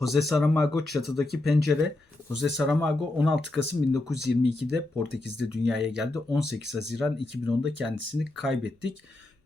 Jose Saramago Çatıdaki Pencere. Jose Saramago 16 Kasım 1922'de Portekiz'de dünyaya geldi. 18 Haziran 2010'da kendisini kaybettik.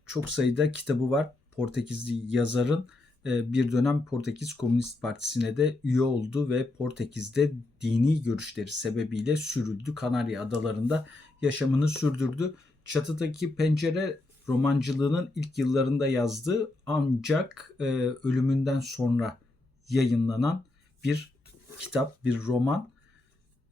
Çok sayıda kitabı var. Portekizli yazarın e, bir dönem Portekiz Komünist Partisi'ne de üye oldu ve Portekiz'de dini görüşleri sebebiyle sürüldü. Kanarya Adaları'nda yaşamını sürdürdü. Çatıdaki Pencere romancılığının ilk yıllarında yazdığı ancak e, ölümünden sonra yayınlanan bir kitap, bir roman.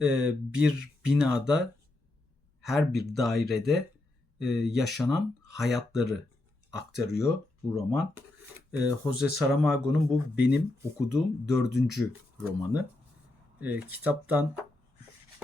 E, bir binada her bir dairede e, yaşanan hayatları aktarıyor bu roman. E, Jose Saramago'nun bu benim okuduğum dördüncü romanı. E, kitaptan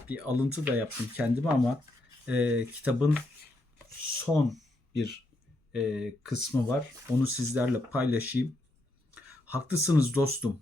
bir alıntı da yaptım kendime ama e, kitabın son bir e, kısmı var. Onu sizlerle paylaşayım. Haklısınız dostum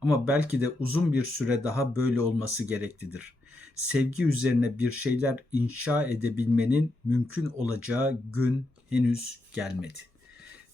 ama belki de uzun bir süre daha böyle olması gereklidir. Sevgi üzerine bir şeyler inşa edebilmenin mümkün olacağı gün henüz gelmedi.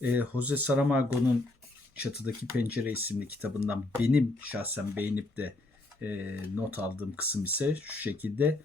E, Jose Saramago'nun Çatıdaki Pencere isimli kitabından benim şahsen beğenip de e, not aldığım kısım ise şu şekilde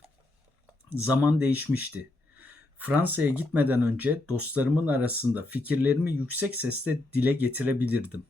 zaman değişmişti. Fransa'ya gitmeden önce dostlarımın arasında fikirlerimi yüksek sesle dile getirebilirdim.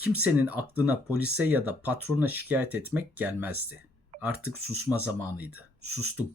Kimsenin aklına polise ya da patrona şikayet etmek gelmezdi. Artık susma zamanıydı. Sustum.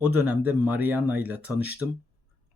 O dönemde Mariana ile tanıştım.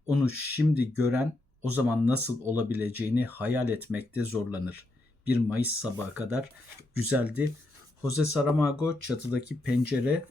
Onu şimdi gören o zaman nasıl olabileceğini hayal etmekte zorlanır. Bir Mayıs sabahı kadar güzeldi. Jose Saramago çatıdaki pencere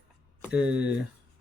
e,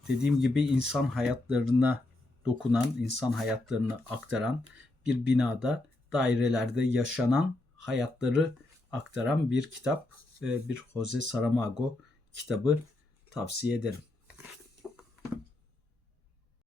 dediğim gibi insan hayatlarına dokunan, insan hayatlarını aktaran bir binada dairelerde yaşanan hayatları aktaran bir kitap, e, bir Jose Saramago kitabı tavsiye ederim.